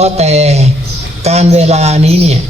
อแต่การเวลานี้เนี่ย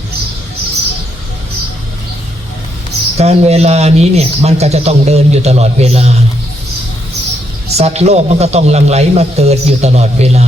การเวลานี้เนี่ยมันก็จะต้องเดินอยู่ตลอดเวลา สัตว์โลกมันก็ต้องลังไหลมาเกิดอยู่ตลอดเวลา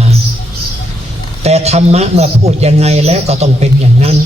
แต่ธรรมะเมื่อพูดยังไงแล้วก็ต้องเป็นอย่างนั้น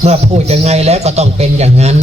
เมื่อพูดยังไงแล้วก็ต้องเป็นอย่างนั้น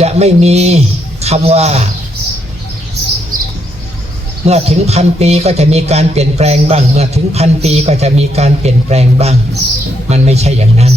จะไม่มีคำว่า เมื่อถึงพันปีก็จะมีการเปลี่ยนแปลงบ้าง เมื่อถึงพันปีก็จะมีการเปลี่ยนแปลงบ้าง มันไม่ใช่อย่างนั้น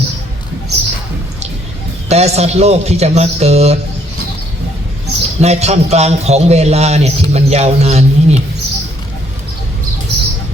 แต่สัตว์โลกที่จะมาเกิด ในท่ามกลางของเวลาเนี่ยที่มันยาวนานนี้เนี่ย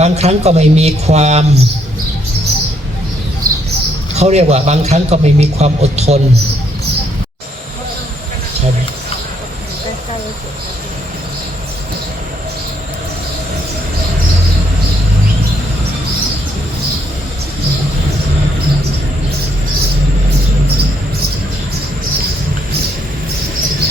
บางครั้งก็ไม่มีความเขาเรียกว่าบางครั้งก็ไม่มีความอดทน ใช่ไหม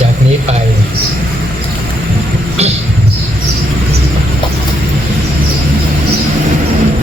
จากนี้ไป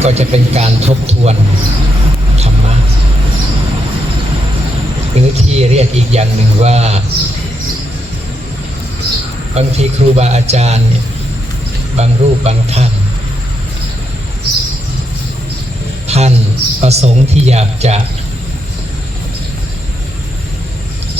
ก็จะเป็นการทบทวนธรรมะหรือที่เรียกอีกอย่างหนึ่งว่า บางทีครูบาอาจารย์บางรูปบางท่าน ท่านประสงค์ที่อยากจะ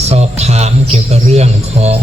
สอบถามเกี่ยวกับเรื่องของ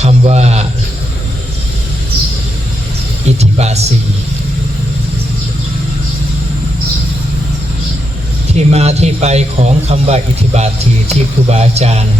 คำว่า อิทธิบาสีที่มาที่ไปของคำว่าอิทธิบาทีที่ครูบาอาจารย์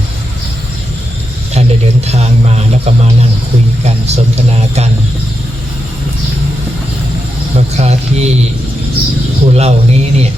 ท่านได้เดินทางมาแล้วก็มานั่งคุยกันสนทนากันราคาที่ผู้เล่านี้เนี่ย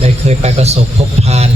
ได้เคยไปประสบพบพาน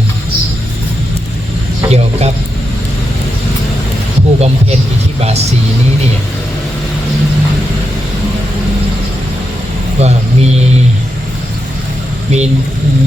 เกี่ยวกับผู้บำเพ็ญอิทธิบาทสีนี้เนี่ย ว่ามีมี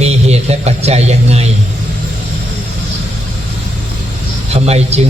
มีเหตุและปัจจัยยังไงทำไมจึง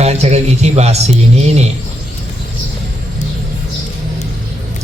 การเจริญอิทธิบาทสีนี้นี่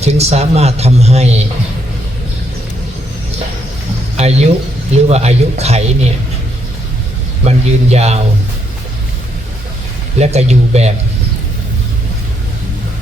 ถึงสามารถทำให้อายุหรือว่าอายุไขเนี่ย มันยืนยาว และก็อยู่แบบ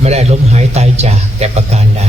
ไม่ได้ล้มหายตายจากแต่ประการใด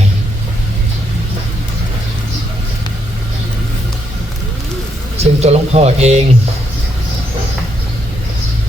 ซึ่งตัวหลวงพ่อเอง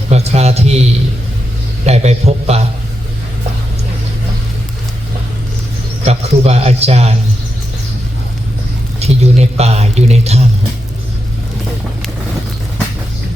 เมื่อคราที่ได้ไปพบปะ กับครูบาอาจารย์ ที่อยู่ในป่าอยู่ในถ้ำ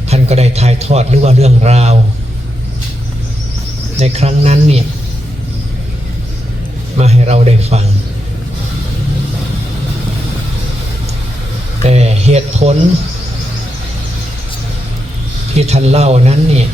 ท่านก็ได้ถ่ายทอดหรือว่าเรื่องราว ในครั้งนั้นเนี่ย มาให้เราได้ฟัง แต่เหตุผล ที่ท่านเล่านั้นเนี่ย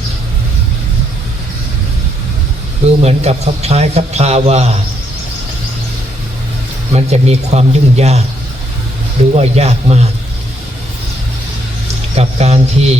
ดูเหมือนกับคลับคล้ายคลับคลาว่า มันจะมีความยุ่งยาก หรือว่ายากมาก กับการที่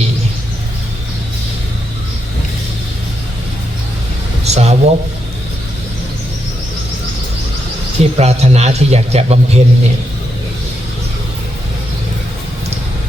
สาวก ที่ปรารถนาที่อยากจะบำเพ็ญเนี่ย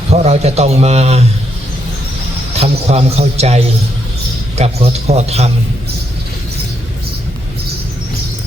เพราะเราจะต้องมาทำความเข้าใจกับหัวข้อธรรม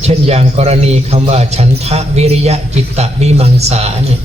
เช่นอย่างกรณีคำว่าฉันทะวิริยะจิตตะวิมังสาเนี่ย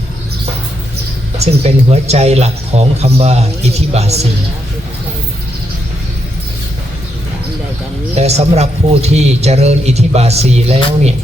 ซึ่งเป็นหัวใจหลักของคำว่าอิทธิบาสีแต่สำหรับผู้ที่เจริญอิทธิบาสีแล้วเนี่ย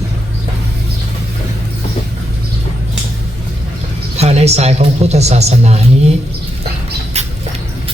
ถ้า ในสายของพุทธศาสนานี้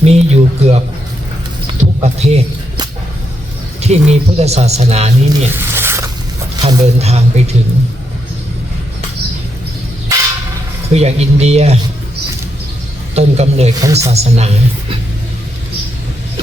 มีอยู่เกือบทุกประเทศ ที่มีพุทธศาสนานี้เนี่ยท่านเดินทางไปถึง คืออย่างอินเดีย ต้นกำเนิดของศาสนา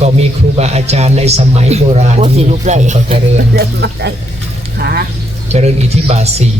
ก็มีครูบาอาจารย์ในสมัยโบราณโอ้สิลุกได้ก็เจริญเดินมาได้ขาเจริญอิทธิบาทสี่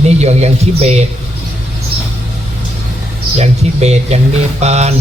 ทีนี้อย่างอย่างทิเบต อย่างทิเบตอย่างเนปาล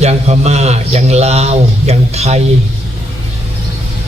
อย่างพม่าอย่างลาวอย่างไทย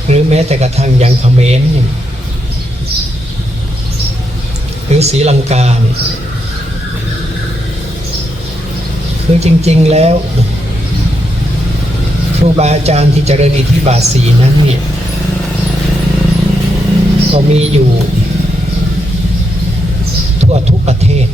หรือแม้แต่กระทั่งอย่างเขมรเนี่ยหรือศรีลังกาคือจริง ๆแล้วครูบาอาจารย์ที่เจริญอิทธิบาทสีนั้นเนี่ยก็มีอยู่ ทั่วทุกประเทศ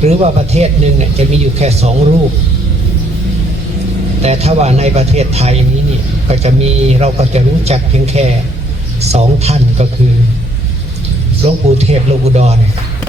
หรือว่าประเทศหนึ่งเนี่ยจะมีอยู่แค่สองรูป แต่ถ้าว่าในประเทศไทยนี้เนี่ยก็จะมีเราก็จะรู้จักเพียงแค่สองท่านก็คือหลวงปู่เทพหลวงอุดร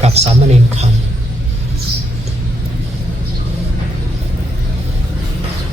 กับสามเณรคำ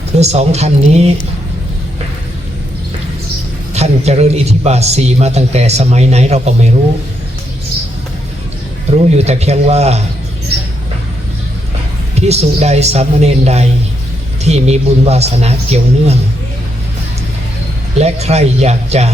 คือสองท่านนี้ ท่านเจริญอิทธิบาทสีมาตั้งแต่สมัยไหนเราก็ไม่รู้ รู้อยู่แต่เพียงว่าพิสุใดสามเณรใดที่มีบุญวาสนาเกี่ยวเนื่อง และใครอยากจะ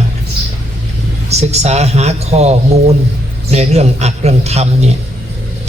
ศึกษาหาข้อมูลในเรื่องอัดเรื่องธรรมเนี่ย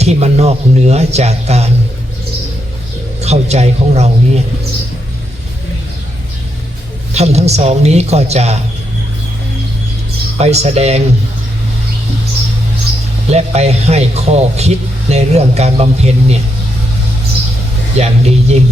ที่มันนอกเหนือจากการเข้าใจของเราเนี่ยท่านทั้งสองนี้ก็จะไปแสดง และไปให้ข้อคิดในเรื่องการบำเพ็ญเนี่ยอย่างดียิ่ง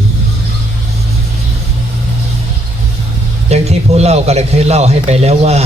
อย่างที่ผู้เล่าก็ได้เคยเล่าให้ไปแล้วว่า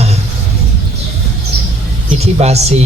อิทธิบาสี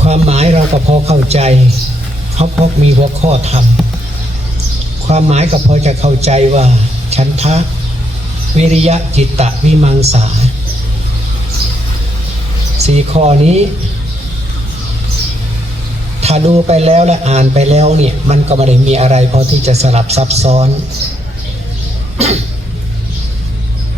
ความหมายเราก็พอเข้าใจเขาพกมีหัวข้อธรรมความหมายก็พอจะเข้าใจว่าฉันทะ วิริยะจิตตะวิมังสา สี่ข้อนี้ ถ้าดูไปแล้วและอ่านไปแล้วเนี่ยมันก็ไม่ได้มีอะไรพอที่จะสลับซับซ้อน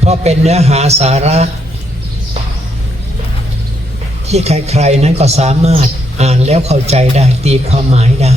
เพราะเป็นเนื้อหาสาระ ที่ใครๆนั้นก็สามารถอ่านแล้วเข้าใจได้ตีความหมายได้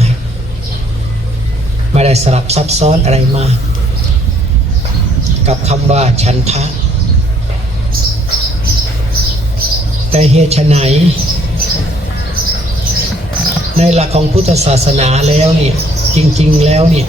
ไม่ได้สลับซับซ้อนอะไรมาก กับคำว่าฉันทะ แต่เหตุไฉนในหลักของพุทธศาสนาแล้วเนี่ยจริง ๆแล้วเนี่ย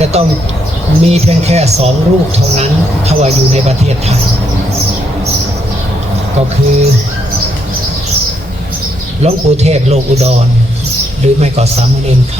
จะต้องมีเพียงแค่สองรูปเท่านั้นถ้าว่าอยู่ในประเทศไทย ก็คือหลวงปู่เทพโลกอุดร หรือไม่ก็สามเณรค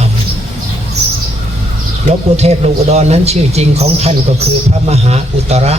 ำหลวงปู่เทพโลกอุดรนั้นชื่อจริงของท่านก็คือพระมหาอุตระ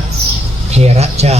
เทระเจ้า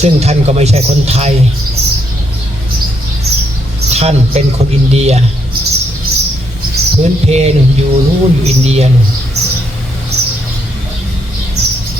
ซึ่งท่านก็ไม่ใช่คนไทย ท่านเป็นคนอินเดีย พื้นเพนอยู่นู่นอยู่อินเดียน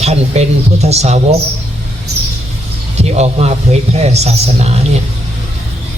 ท่านเป็นพุทธสาวกที่ออกมาเผยแพร่ศาสนาเนี่ย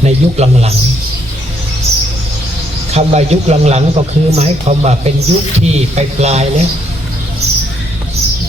ในยุคหลังๆคำว่ายุคหลังๆก็คือหมายความว่าเป็นยุคที่ไปปลายแล้ว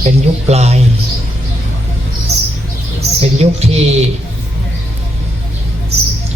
เป็นยุคปลาย เป็นยุคที่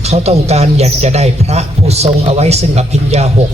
เขาต้องการอยากจะได้พระผู้ทรงเอาไว้ซึ่งอภิญญาหก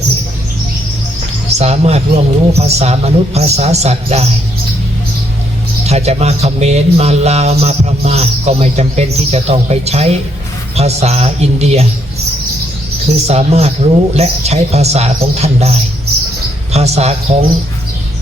สามารถร่วงรู้ภาษามนุษย์ภาษาสัตว์ได้ ถ้าจะมาเขมรมาลาวมาพม่าก็ไม่จำเป็นที่จะต้องไปใช้ภาษาอินเดีย คือสามารถรู้และใช้ภาษาของท่านได้ ภาษาของ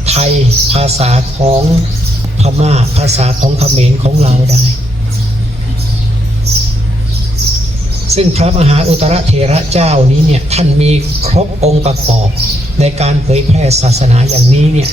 ไทยภาษาของพม่าภาษาของเขมรของเราได้ ซึ่งพระมหาอุตรเถระเจ้านี้เนี่ยท่านมีครบองค์ประกอบในการเผยแพร่ศาสนาอย่างนี้เนี่ย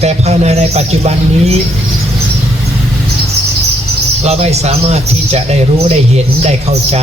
แต่ภายในในปัจจุบันนี้ เราไม่สามารถที่จะได้รู้ได้เห็นได้เข้าใจ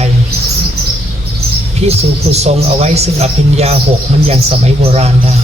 พิสูจน์ทรงเอาไว้ซึ่งอภิญญาหกมันยังสมัยโบราณได้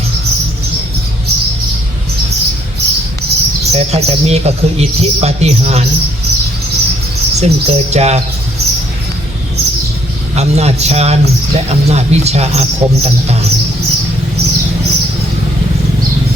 แต่ถ้าจะมีก็คืออิทธิปาฏิหาริย์ซึ่งเกิดจากอำนาจฌานและอำนาจวิชาอาคมต่างๆ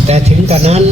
แต่ถึงกระนั้น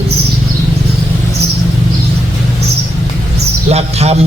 หลักธรรม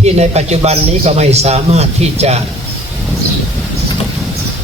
ที่ในปัจจุบันนี้ก็ไม่สามารถที่จะ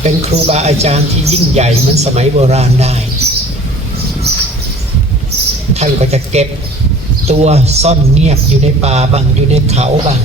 เป็นครูบาอาจารย์ที่ยิ่งใหญ่เหมือนสมัยโบราณได้ ท่านก็จะเก็บตัวซ่อนเงียบอยู่ในป่าบางอยู่ในเขาบาง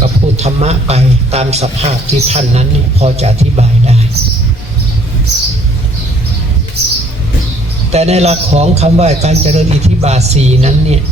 ก็พูดธรรมะไปตามสภาพที่ท่านนั้นพอจะอธิบายได้ แต่ในหลักของคำว่าการเจริญอิทธิบาทสีนั้นเนี่ย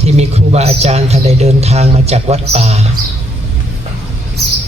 ที่มีครูบาอาจารย์ท่านได้เดินทางมาจากวัดป่า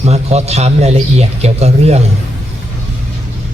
มาขอถามรายละเอียดเกี่ยวกับเรื่อง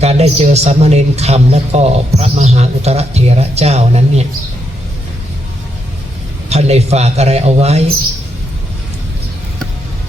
การได้เจอสามเณรคำและก็พระมหาอุตรเถระเจ้านั้นเนี่ยท่านได้ฝากอะไรเอาไว้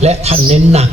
และท่านเน้นหนัก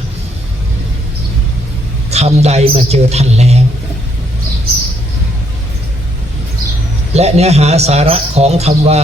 คำใดมาเจอท่านแล้ว และเนื้อหาสาระของคำว่า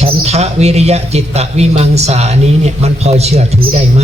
ฉันทะวิริยะจิตตะวิมังสานี้เนี่ยมันพอเชื่อถือได้ไหม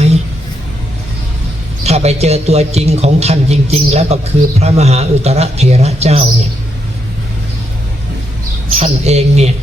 ถ้าไปเจอตัวจริงของท่านจริง ๆ แล้วก็คือพระมหาอุตรเถระเจ้าเนี่ย ท่านเองเนี่ย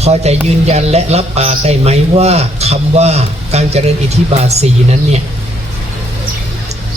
พอจะยืนยันและรับปากได้ไหมว่าคำว่าการเจริญอิทธิบาสีนั้นเนี่ย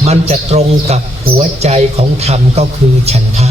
มันจะตรงกับหัวใจของธรรมก็คือฉันทะ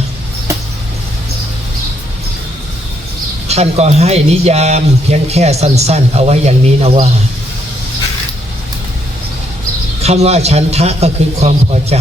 ท่านก็ให้นิยามเพียงแค่สั้น ๆ เอาไว้อย่างนี้นะว่าคำว่าฉันทะก็คือความพอใจ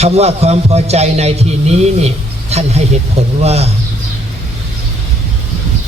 คำว่าความพอใจในที่นี้นี่ท่านให้เหตุผลว่า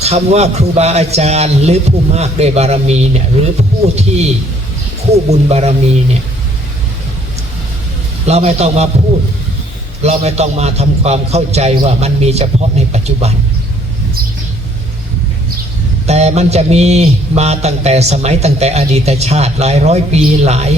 คำว่าครูบาอาจารย์หรือผู้มากด้วยบารมีเนี่ยหรือผู้ที่คู่บุญบารมีเนี่ยเราไม่ต้องมาพูด เราไม่ต้องมาทำความเข้าใจว่ามันมีเฉพาะในปัจจุบัน แต่มันจะมีมาตั้งแต่สมัยตั้งแต่อดีตชาติหลายร้อยปีหลาย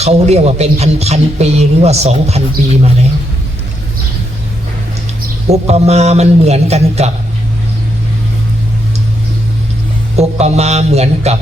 เขาเรียกว่าเป็นพันพันปีหรือว่าสองพันปีมาแล้ว อุปมามันเหมือนกันกับ อุปมาเหมือนกับ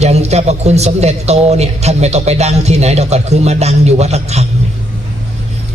อย่างเจ้าประคุณสมเด็จโตเนี่ยท่านไม่ต้องไปดังที่ไหนดอกก็คือมาดังอยู่วัดละคัง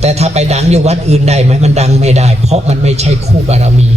แต่ถ้าไปดังอยู่วัดอื่นได้ไหมมันดังไม่ได้ เพราะมันไม่ใช่คู่บารมี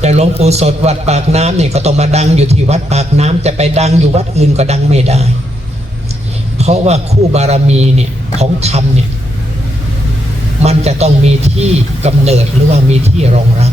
แต่หลวงปู่สดวัดปากน้ำเนี่ยก็ต้องมาดังอยู่ที่วัดปากน้ำจะไปดังอยู่วัดอื่นก็ดังไม่ได้ เพราะว่าคู่บารมีเนี่ยของธรรมเนี่ยมันจะต้องมีที่กำเนิดหรือว่ามีที่รองรับ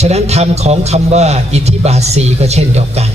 ฉะนั้นธรรมของคำว่าอิทธิบาทสีก็เช่นเดียวกัน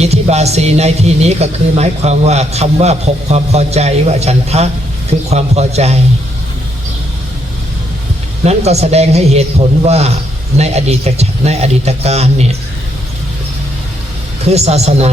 อิทธิบาสีในที่นี้ก็คือหมายความว่าคำว่าพบความพอใจว่าฉันทะคือความพอใจ นั้นก็แสดงให้เหตุผลว่าในอดีตในอดีตการเนี่ยคือศาสนา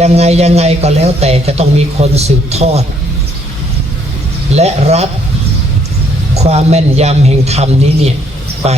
ยังไงยังไงก็แล้วแต่จะต้องมีคนสืบทอด และรับความแม่นยำแห่งธรรมนี้เนี่ยไป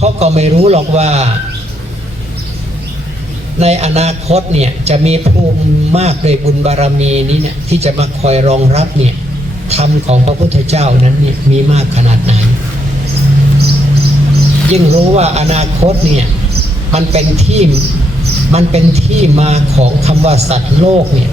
เพราะก็ไม่รู้หรอกว่า ในอนาคตเนี่ยจะมีภูมิมากด้วยบุญบารมีนี้เนี่ยที่จะมาคอยรองรับเนี่ยธรรมของพระพุทธเจ้านั้นเนี่ยมีมากขนาดไหน ยิ่งรู้ว่าอนาคตเนี่ยมันเป็นที่มันเป็นที่มาของคำว่าสัตว์โลกเนี่ย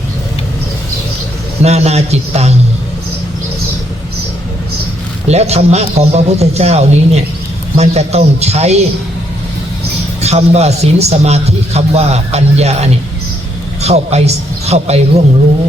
นานาจิตตัง แล้วธรรมะของพระพุทธเจ้านี้เนี่ย มันจะต้องใช้คำว่าศีลสมาธิคำว่าปัญญาเนี่ยเข้าไปเข้าไปร่วงรู้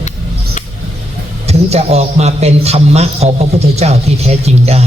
ถึงจะออกมาเป็นธรรมะของพระพุทธเจ้าที่แท้จริงได้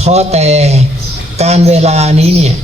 พอแต่การเวลานี้เนี่ย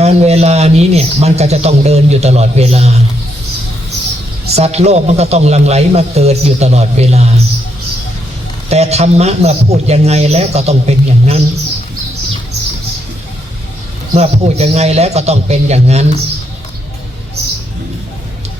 การเวลานี้เนี่ยมันก็จะต้องเดินอยู่ตลอดเวลา สัตว์โลกมันก็ต้องลังไหลมาเกิดอยู่ตลอดเวลา แต่ธรรมะเมื่อพูดยังไงแล้วก็ต้องเป็นอย่างนั้น เมื่อพูดยังไงแล้วก็ต้องเป็นอย่างนั้น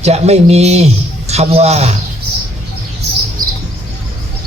จะไม่มีคำว่า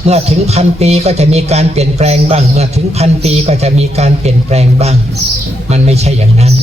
เมื่อถึงพันปีก็จะมีการเปลี่ยนแปลงบ้าง เมื่อถึงพันปีก็จะมีการเปลี่ยนแปลงบ้าง มันไม่ใช่อย่างนั้น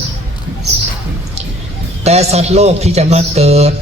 แต่สัตว์โลกที่จะมาเกิด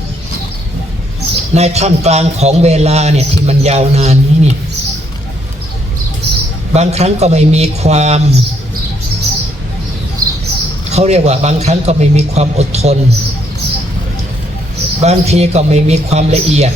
ในท่ามกลางของเวลาเนี่ยที่มันยาวนานนี้เนี่ยบางครั้งก็ไม่มีความเขาเรียกว่าบางครั้งก็ไม่มีความอดทน บางทีก็ไม่มีความละเอียด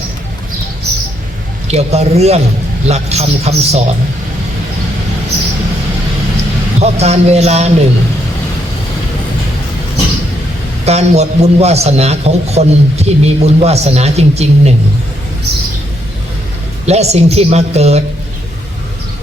เกี่ยวกับเรื่องหลักธรรมคำสอน เพราะการเวลาหนึ่ง การหมดบุญวาสนาของคนที่มีบุญวาสนาจริงๆหนึ่ง และสิ่งที่มาเกิด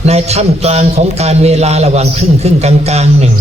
ในท่ามกลางของการเวลาระหว่างครึ่งครึ่งกลางกลางๆหนึ่ง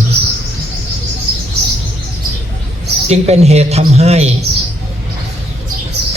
จึงเป็นเหตุทำให้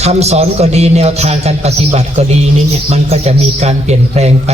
คำสอนก็ดีแนวทางการปฏิบัติก็ดีนี่เนี่ยมันก็จะมีการเปลี่ยนแปลงไป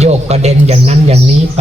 โยกประเด็นอย่างนั้นอย่างนี้ไป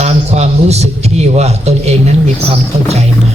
ตามความรู้สึกที่ว่าตนเองนั้นมีความเข้าใจมา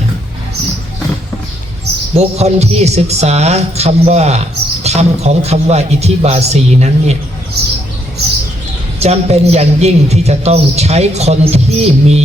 บุคคลที่ศึกษาคำว่าธรรมของคำว่าอิทธิบาสีนั้นเนี่ยจำเป็นอย่างยิ่งที่จะต้องใช้คนที่มี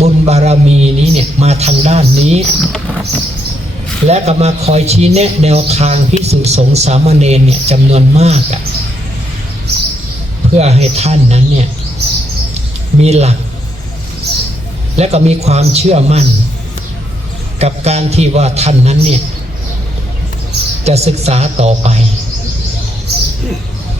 บุญบารมีนี้เนี่ยมาทางด้านนี้ และก็มาคอยชี้แนะแนวทางพิสุสงฆ์สามเณรเนี่ยจำนวนมากอะ่ะเพื่อให้ท่านนั้นเนี่ยมีหลัก และก็มีความเชื่อมั่น กับการที่ว่าท่านนั้นเนี่ย จะศึกษาต่อไป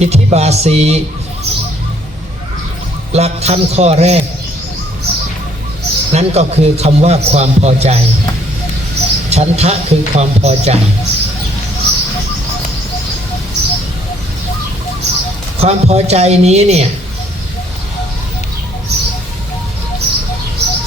อิทธิบาสีหลักธรรมข้อแรก นั่นก็คือคำว่าความพอใจฉันทะคือความพอใจ ความพอใจนี้เนี่ย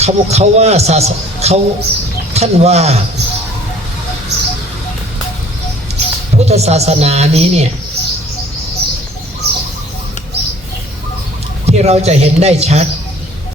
เขาเขาว่าศาสเขาท่านว่า พุทธศาสนานี้เนี่ย ที่เราจะเห็นได้ชัด